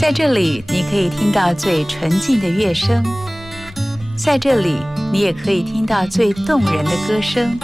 在这里，你可以听到最纯净的乐声；在这里，你也可以听到最动人的歌声。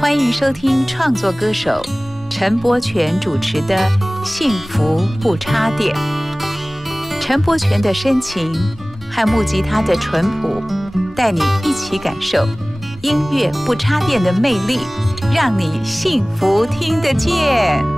欢迎收听创作歌手陈柏权主持的《幸福不插电》。陈柏权的深情和木吉他的淳朴，带你一起感受音乐不插电的魅力，让你幸福听得见。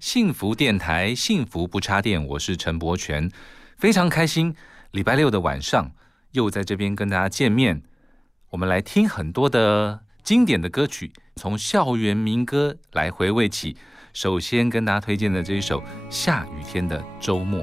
幸福电台，幸福不插电，我是陈柏权，非常开心，礼拜六的晚上又在这边跟大家见面，我们来听很多的经典的歌曲，从校园民歌来回味起。首先跟大家推荐的这一首《下雨天的周末》。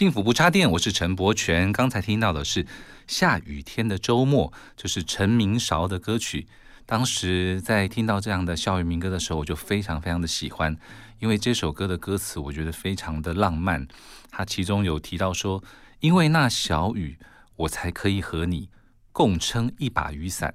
幸福不插电，我是陈柏权。刚才听到的是《下雨天的周末》，就是陈明韶的歌曲。当时在听到这样的校园民歌的时候，我就非常非常的喜欢，因为这首歌的歌词我觉得非常的浪漫。它其中有提到说：“因为那小雨，我才可以和你共撑一把雨伞，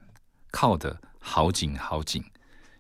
靠得好紧好紧；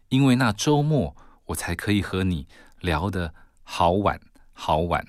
因为那周末，我才可以和你聊得好晚好晚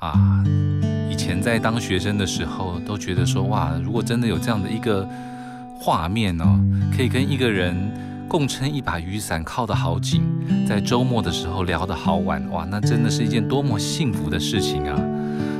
啊。”在当学生的时候，都觉得说哇，如果真的有这样的一个画面哦，可以跟一个人共撑一把雨伞，靠得好紧，在周末的时候聊得好晚，哇，那真的是一件多么幸福的事情啊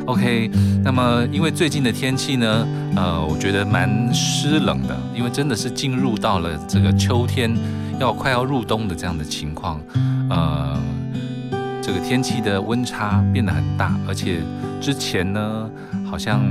！OK，那么因为最近的天气呢，呃，我觉得蛮湿冷的，因为真的是进入到了这个秋天，要快要入冬的这样的情况，呃。这个天气的温差变得很大，而且之前呢好像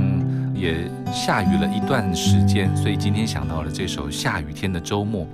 也下雨了一段时间，所以今天想到了这首《下雨天的周末》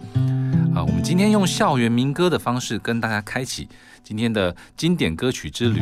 啊，我们今天用校园民歌的方式跟大家开启今天的经典歌曲之旅。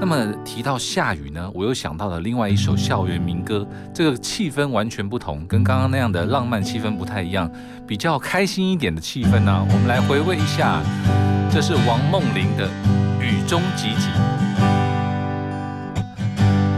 那么提到下雨呢，我又想到了另外一首校园民歌，这个气氛完全不同，跟刚刚那样的浪漫气氛不太一样，比较开心一点的气氛呢。我们来回味一下，这是王梦玲的《雨中集锦》。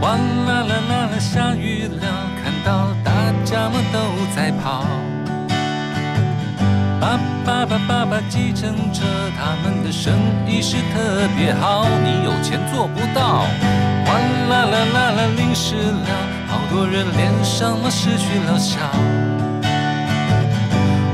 哗啦啦啦啦，下雨了，看到大家们都在跑。爸爸爸爸爸，计程车他们的生意是特别好，你有钱做不到。哗啦啦啦啦，淋湿了，好多人脸上失去了笑。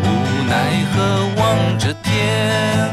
无奈何望着天，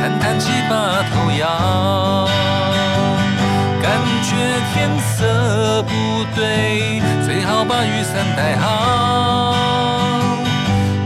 叹叹气把头摇，感觉天色不对，最好把雨伞带好。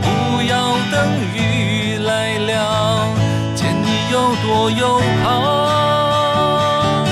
不要等雨来了，见你有多友好，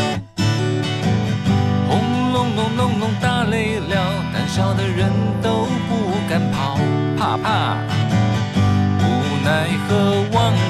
轰隆隆隆隆打雷了，胆小的人都不敢跑，怕怕。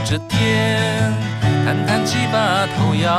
无奈何望着天，叹叹气把头摇，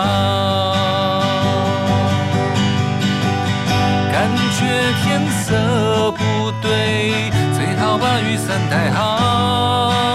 感觉天色不对，最好把雨伞带好。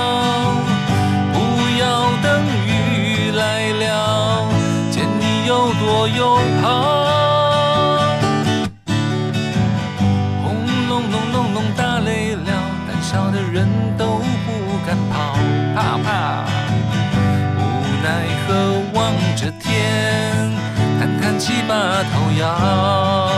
着天，叹叹气把头摇。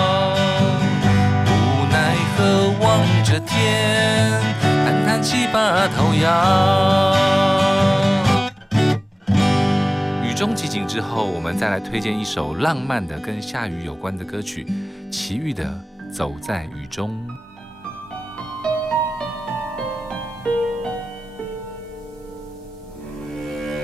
无奈何望着天，叹叹气把头摇。雨中集锦之后，我们再来推荐一首浪漫的跟下雨有关的歌曲，齐豫的《走在雨中》。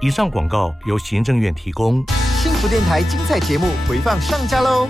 以上广告由行政院提供。幸福电台精彩节目回放上架喽！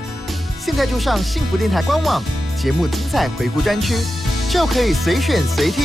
现在就上幸福电台官网节目精彩回顾专区，就可以随选随听，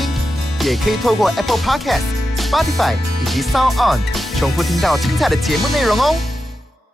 也可以透过 Apple Podcast、Spotify 以及 Sound On 重复听到精彩的节目内容哦。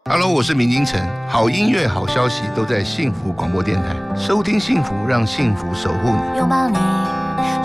Hello，我是明金城，好音乐、好消息都在幸福广播电台，收听幸福，让幸福守护你，拥抱你，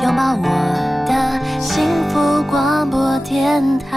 拥抱我的。幸福广播电台。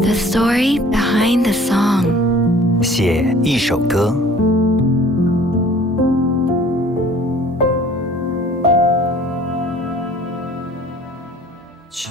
The story behind the song。写一首歌。秋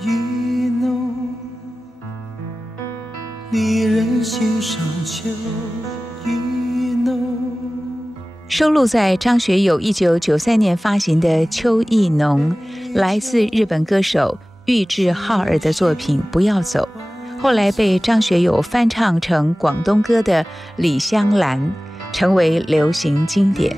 意浓，离人心上秋。收录在张学友一九九三年发行的《秋意浓》，来自日本歌手玉置浩二的作品《不要走》，后来被张学友翻唱成广东歌的《李香兰》，成为流行经典。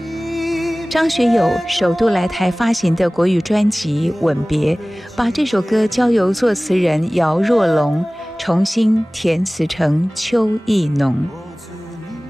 张学友首度来台发行的国语专辑《吻别》，把这首歌交由作词人姚若龙重新填词成《秋意浓》，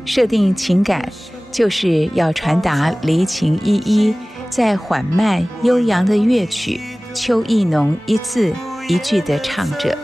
设定情感。就是要传达离情依依，在缓慢悠扬的乐曲《秋意浓》一字一句地唱着。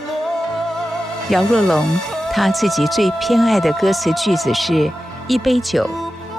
姚若龙他自己最偏爱的歌词句子是：一杯酒，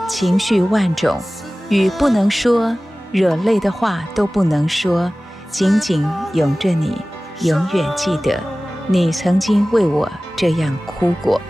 情绪万种，与不能说，惹泪的话都不能说，紧紧拥着你，永远记得你曾经为我这样哭过。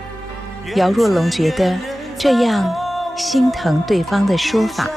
姚若龙觉得这样。心疼对方的说法，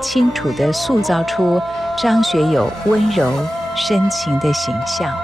清楚地塑造出张学友温柔深情的形象。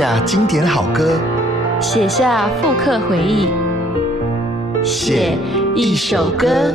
下经典好歌，写下复刻回忆，写一首歌。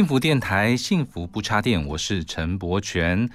幸福电台，幸福不插电，我是陈柏权。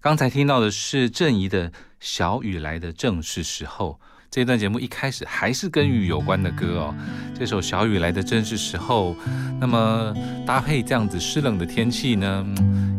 刚才听到的是郑怡的《小雨来的正是时候》。这段节目一开始还是跟雨有关的歌哦，这首《小雨来的正是时候》，那么搭配这样子湿冷的天气呢，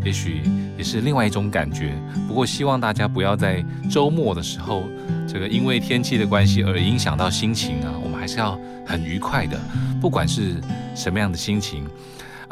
也许也是另外一种感觉。不过希望大家不要在周末的时候，这个因为天气的关系而影响到心情啊，我们还是要很愉快的，不管是什么样的心情。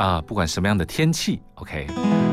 啊、不管什么样的天气，OK。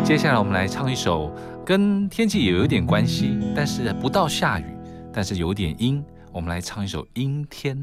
接下来我们来唱一首跟天气也有点关系，但是不到下雨，但是有点阴。我们来唱一首《阴天》。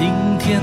阴天，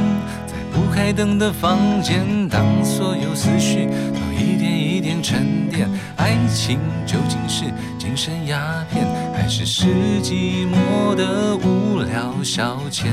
在不开灯的房间，当所有思绪都一点一点沉淀，爱情究竟是精神鸦片，还是世纪末的无聊消遣？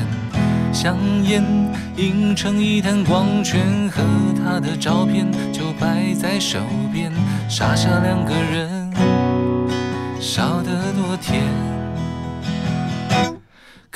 香烟映成一滩光圈，和他的照片就摆在手边，傻傻两个人，笑得多甜。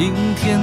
阴天，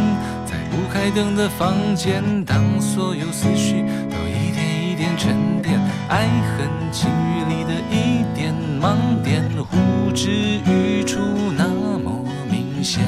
在不开灯的房间，当所有思绪都一点一点沉淀，爱恨情欲里的一点盲点，呼之欲出那么明显。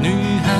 女孩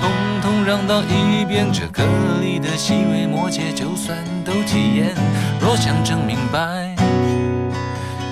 通通让到一边，这歌里的细微末节，就算都体验。若想真明白，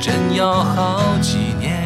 真要好几年。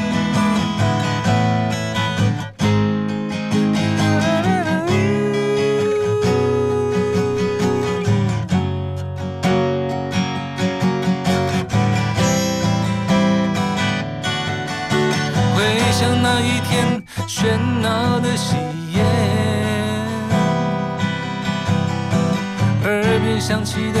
想起的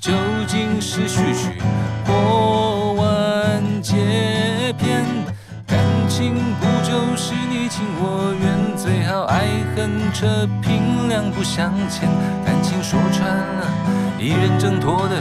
究竟是序曲或完结篇？感情不就是你情我愿，最好爱恨扯平，两不相欠。感情说穿了，一人挣脱的，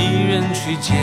一人去捡。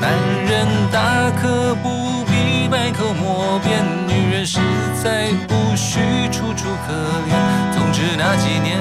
男人大可不必百口莫辩，女人实在无需楚楚可怜。总之那几年，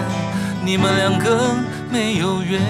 你们两个没有缘。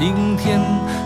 阴天，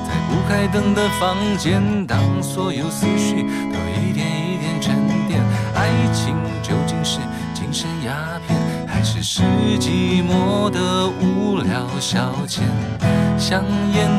在不开灯的房间，当所有思绪都一点一点沉淀，爱情究竟是精神鸦片？还是是寂寞的无聊消遣，香烟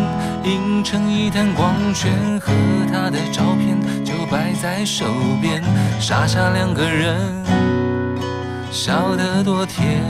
映成一滩光圈，和他的照片摆在手边，傻傻两个人，笑得多甜，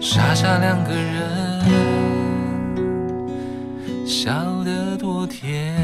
傻傻两个人，笑得多甜。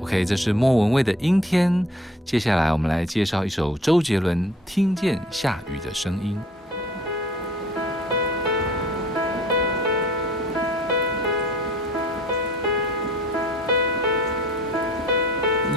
OK，这是莫文蔚的《阴天》。接下来我们来介绍一首周杰伦《听见下雨的声音》。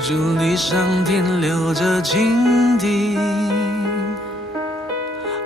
竹篱上停留着蜻蜓，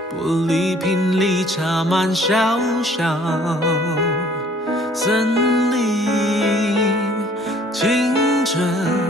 玻璃瓶里插满小小森林，青春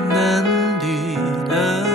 嫩绿的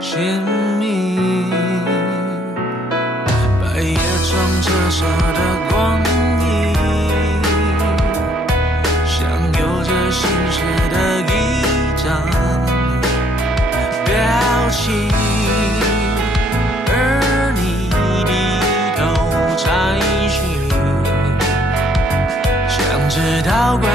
鲜明，百叶窗折射的光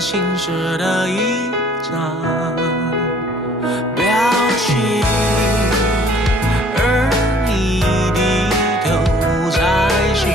心事的一张表情而你低头拆信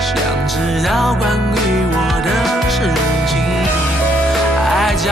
想知道关于我的事情爱在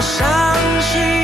伤心，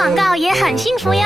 广告也很幸福哟。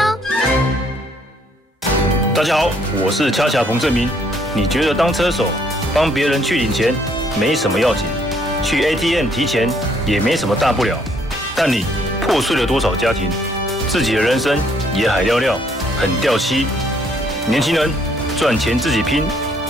大家好，我是恰恰彭正明。你觉得当车手帮别人去领钱没什么要紧，去 ATM 提钱也没什么大不了，但你破碎了多少家庭，自己的人生也海尿尿，很掉漆。年轻人赚钱自己拼，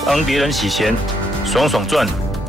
帮别人洗钱，爽爽赚，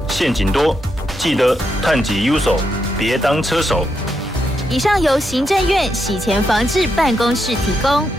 陷阱多，记得探己优手，别当车手。以上由行政院洗钱防治办公室提供。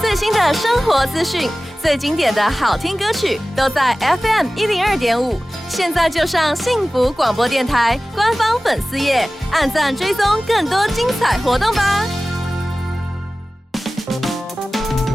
最新的生活资讯，最经典的好听歌曲，都在 FM 一零二点五。现在就上幸福广播电台官方粉丝页，按赞追踪更多精彩活动吧。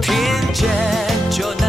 听见就能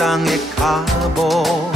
着轻松的脚步，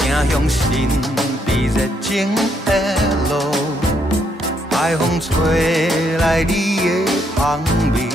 行向神秘热情的路。海风吹来你的香味，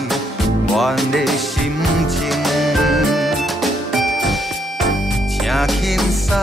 阮的心情正轻松。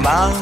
忙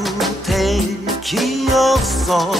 提起约束，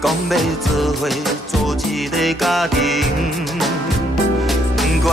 讲要做伙做一个家庭，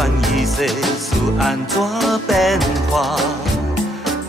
管伊世事安怎变化，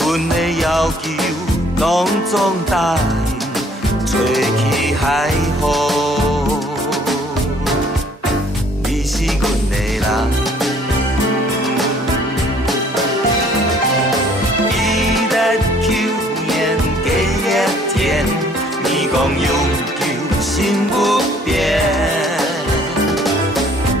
阮的要求拢总答应，做起海风，你是阮的人。依然求年加一天，你讲永久心不变。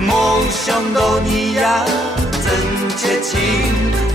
梦想多年呀，情，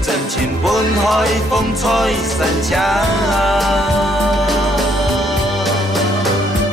真情本海风吹散枪。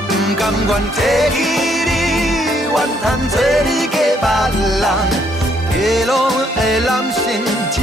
不甘愿提起你，怨叹做你的别人。街路的男性真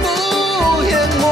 不幸我，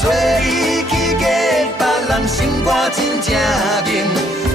做你去嫁别人，心肝真正硬。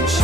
上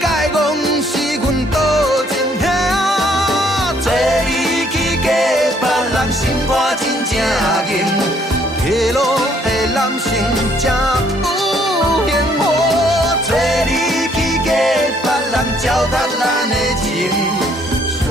该讲是阮多我，真正硬。街路的男性真不幸我，做你去嫁别人，糟蹋咱的情。上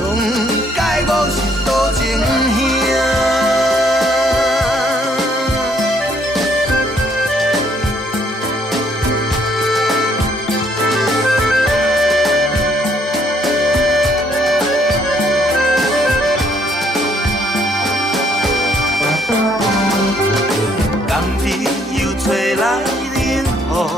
界五是多情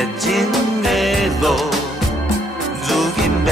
秘热情的路？如今免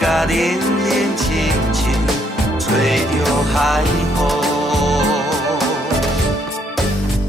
甲冷冷清清吹着海风。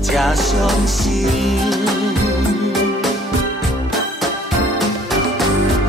才伤心，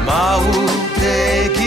嘛有提起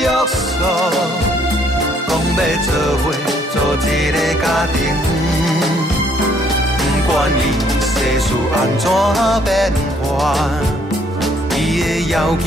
约束，讲要做伙做一个家庭。不管伊世事安怎变，伊的要求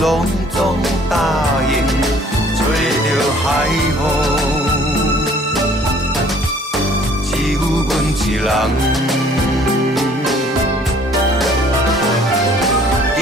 拢总答应，找着海风。一人，伊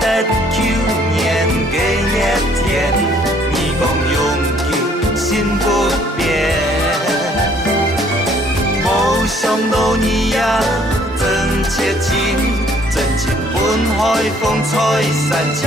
在求年过一天，年光永久心不变。无上路年夜真切情，真海风吹散车。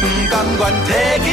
不甘愿提起。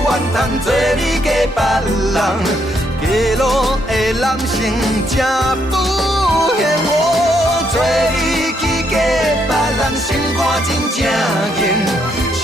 愿通做你嫁别人，街路的男性真不幸我做你去嫁别人，心肝真正硬。上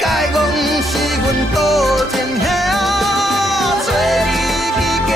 该讲是阮多情兄，做你去嫁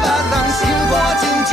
别人，心肝真正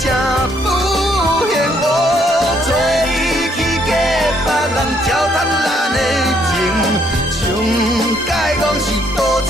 性真不嫌我做你去嫁别人，糟蹋咱的。该讲是多情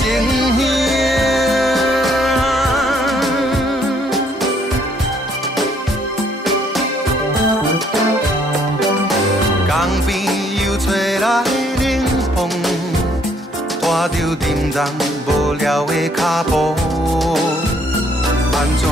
兄，江边又吹来冷风，带着沉重无聊的脚步，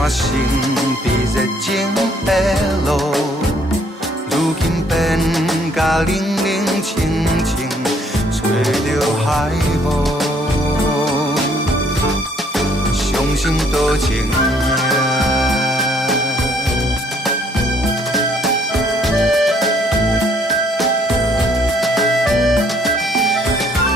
安怎神秘热情的路，如今变甲冷冷清清。吹着海风，伤心多情。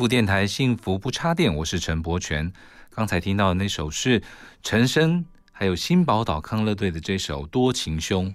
福电台，幸福不插电，我是陈柏权。刚才听到的那首是陈升，还有新宝岛康乐队的这首《多情兄》。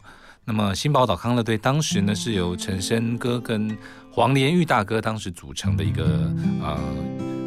那么新宝岛康乐队当时呢，是由陈升哥跟黄连玉大哥当时组成的一个呃，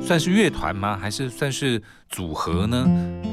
算是乐团吗？还是算是组合呢？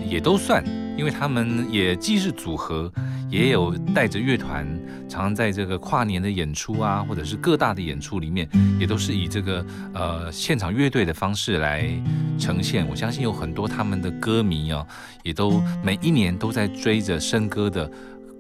也都算，因为他们也既是组合。也有带着乐团，常常在这个跨年的演出啊，或者是各大的演出里面，也都是以这个呃现场乐队的方式来呈现。我相信有很多他们的歌迷哦，也都每一年都在追着生哥的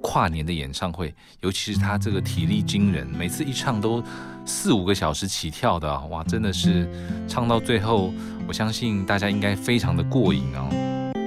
跨年的演唱会，尤其是他这个体力惊人，每次一唱都四五个小时起跳的，哇，真的是唱到最后，我相信大家应该非常的过瘾哦。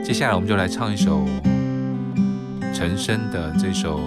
接下来我们就来唱一首。陈升的这首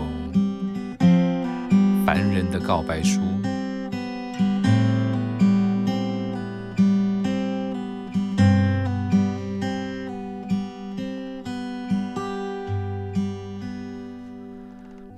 《凡人的告白书》，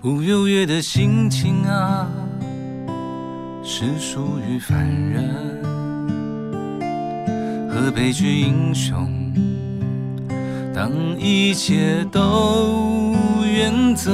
不优越的心情啊，是属于凡人和悲剧英雄。当一切都。远走，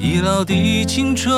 已老的青春，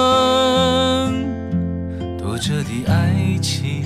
多着的爱情，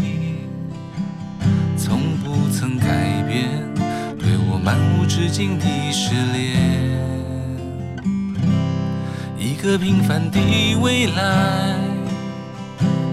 从不曾改变，对我漫无止境的失恋。一个平凡的未来，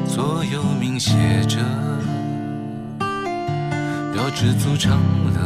座右铭写着，要知足常乐。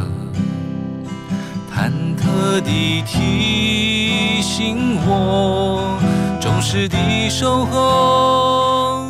忐忑地提醒我，忠实的守候，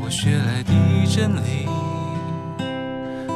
我学来的真理，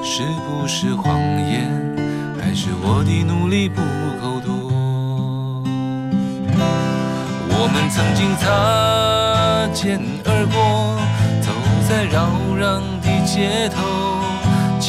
是不是谎言，还是我的努力不够多？我们曾经擦肩而过，走在扰攘的街头。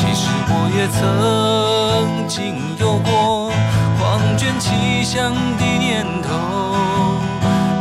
其实我也曾经有过狂卷奇想的念头，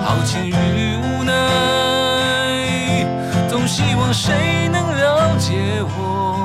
豪情与无奈，总希望谁能了解我，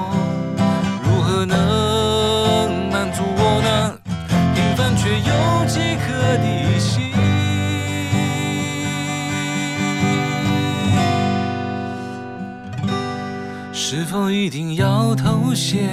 否一定要头衔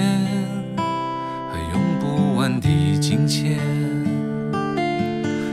和用不完的金钱，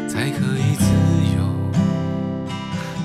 才可以自由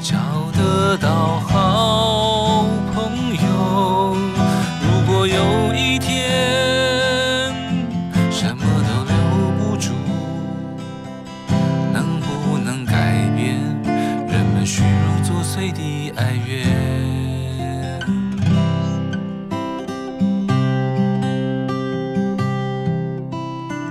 找得到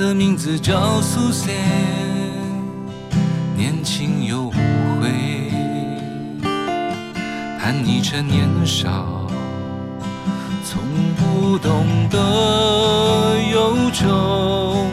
的名字叫苏珊，年轻又无悔，叛逆成年少，从不懂得忧愁，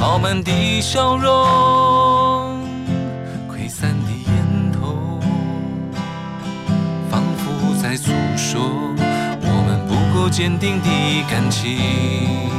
傲慢的笑容，溃散的烟头，仿佛在诉说我们不够坚定的感情。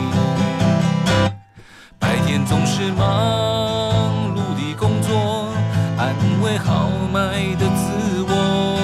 总是忙碌的工作，安慰豪迈的自我。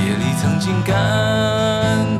夜里曾经感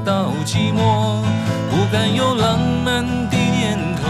到寂寞，不敢有浪漫的念头。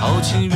豪情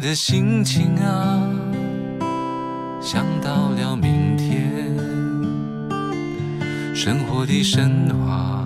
的心情啊，想到了明天，生活的神话，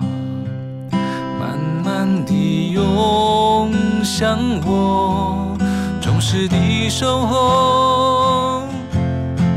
慢慢地涌向我，忠实地守候，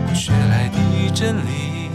我学来的真理，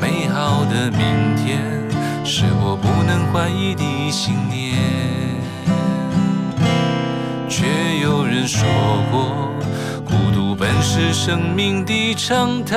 美好的明天，是我不能怀疑的信念。却有人说过，孤独本是生命的常态。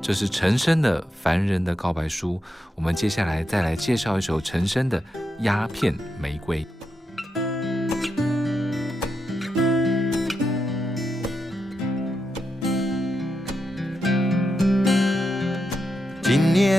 这是陈升的《凡人的告白书》，我们接下来再来介绍一首陈升的《鸦片玫瑰》。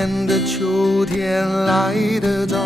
年的秋天来得早，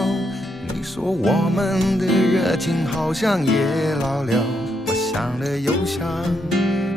你说我们的热情好像也老了。我想了又想，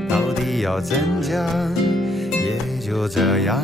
到底要怎样？也就这样，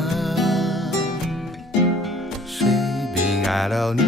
谁比爱了你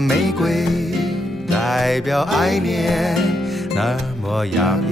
玫瑰代表爱恋那么耀眼，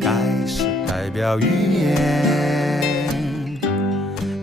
该是代表欲念，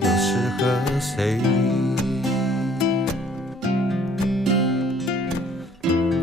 又适合谁？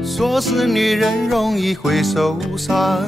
说是女人容易会受伤，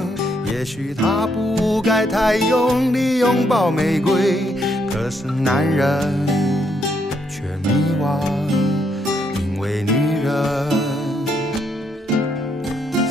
也许她不该太用力拥抱玫瑰，可是男人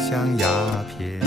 像鸦片。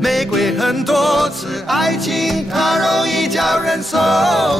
玫瑰很多次，爱情它容易叫人受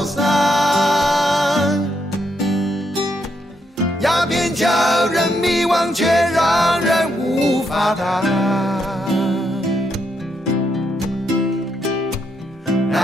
伤。鸦片叫人迷惘，却让人无法谈。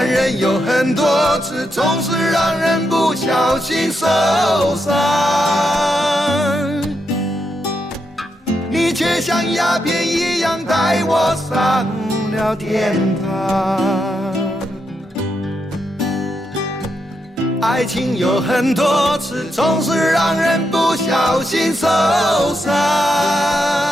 男人有很多次，总是让人不小心受伤。你却像鸦片一样带我上了天堂。爱情有很多次，总是让人不小心受伤。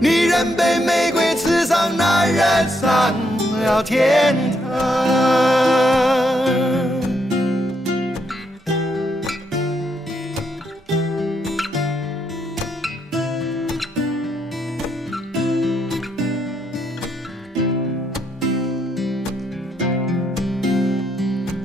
女人被玫瑰刺伤，男人伤了天堂。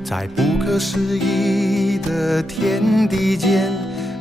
在不可思议的天地间，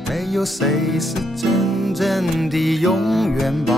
没有谁是真正的永远吧。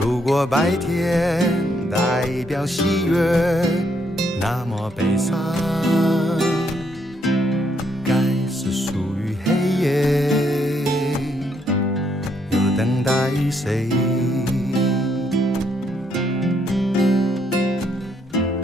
如果白天代表喜悦，那么悲伤该是属于黑夜，又等待谁？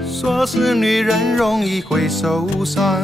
说是女人容易会受伤，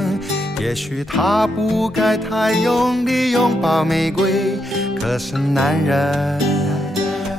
也许她不该太用力拥抱玫瑰，可是男人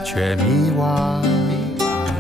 却迷惘，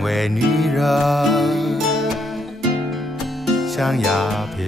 因为女人像鸦片。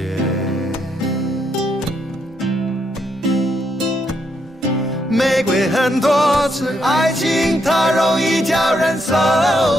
玫瑰很多次，爱情它容易叫人受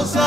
伤。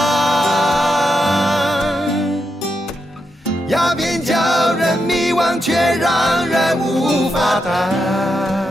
鸦片叫人迷惘，却让人无法谈。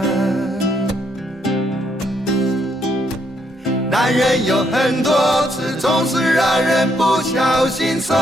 男人有很多次，总是让人不小心受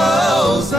伤。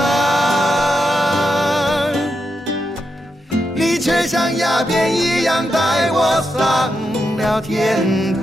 你却像鸦片一样带我上了天堂。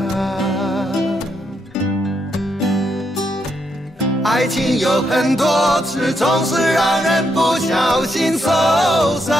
爱情有很多次，总是让人不小心受伤。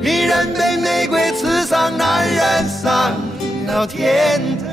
女人被玫瑰刺伤，男人伤到天堂。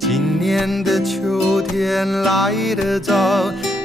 今年的秋天来得早，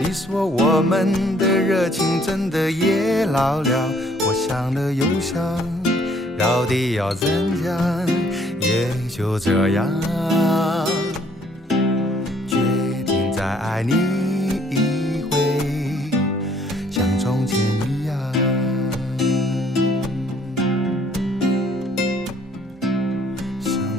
你说我们的热情真的也老了。我想了又想，到底要怎样？也就这样，决定再爱你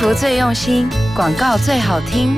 幸福最用心，广告最好听。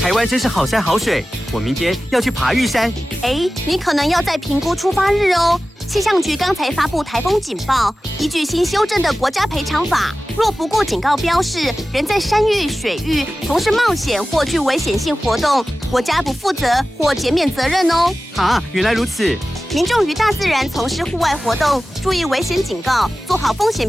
台湾真是好山好水，我明天要去爬玉山。哎，你可能要再评估出发日哦。气象局刚才发布台风警报，依据新修正的国家赔偿法，若不顾警告标示，人在山域、水域从事冒险或具危险性活动，国家不负责或减免责任哦。啊，原来如此。民众于大自然从事户外活动，注意危险警告，做好风险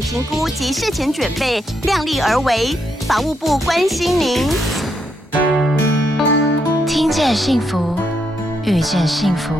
评估及事前准备，量力而为。法务部关心您。听见幸福，遇见幸福。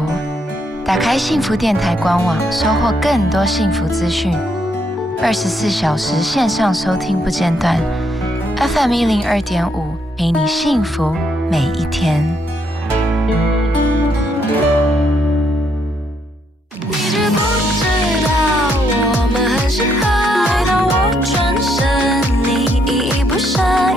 打开幸福电台官网，收获更多幸福资讯。二十四小时线上收听不间断，FM 一零二点五，陪你幸福每一天。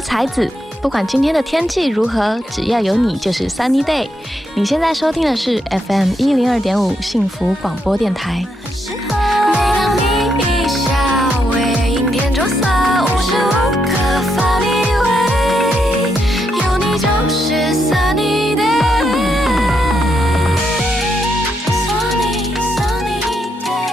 才子，不管今天的天气如何，只要有你就是 Sunny Day。你现在收听的是 FM 一零二点五幸福广播电台。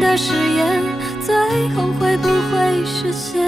的誓言最后会不会实现？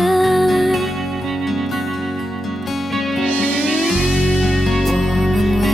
我们为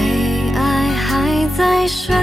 爱还在睡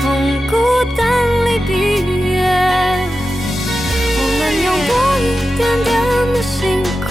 从孤单里毕业我们用多一点点的辛苦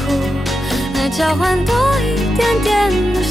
来交换多一点点的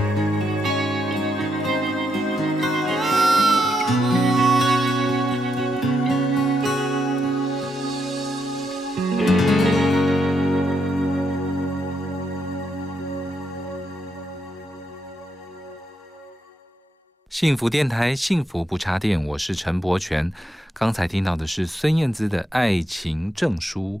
幸福电台，幸福不插电，我是陈柏权。刚才听到的是孙燕姿的《爱情证书》，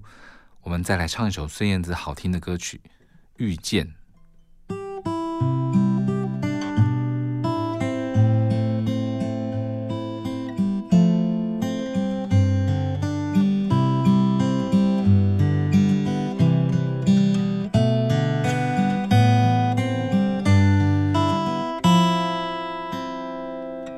我们再来唱一首孙燕姿好听的歌曲《遇见》。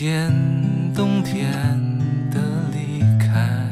见冬天的离开，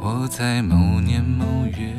我在某年某月。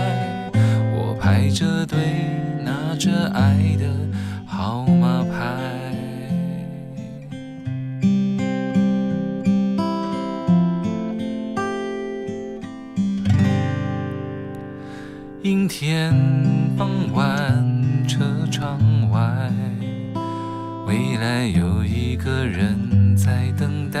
个人在等待。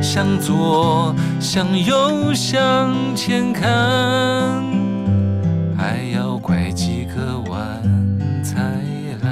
向左，向右，向前看，还要拐几个弯才来。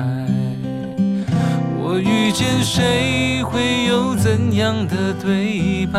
我遇见谁会有怎样的对白？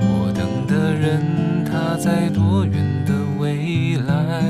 我等的人他在多远的未来？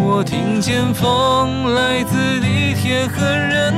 我听见风来自地铁和人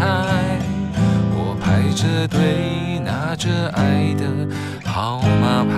海，我排着队拿着爱的号码牌。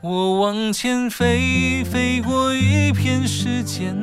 我往前飞，飞过一片时间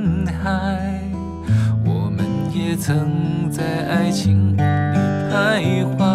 海。我们也曾在爱情里徘徊。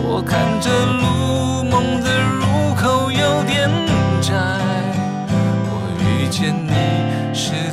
我看着路，梦的入口有点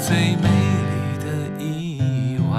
最美丽的意外。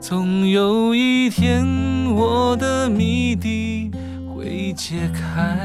总有一天，我的谜底会解开。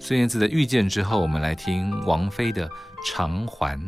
孙燕姿的《遇见》之后，我们来听王菲的《偿还》。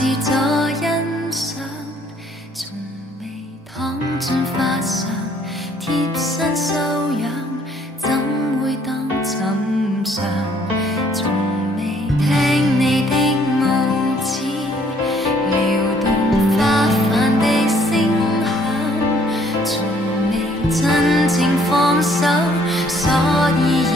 你的貼相，重遊翻至左一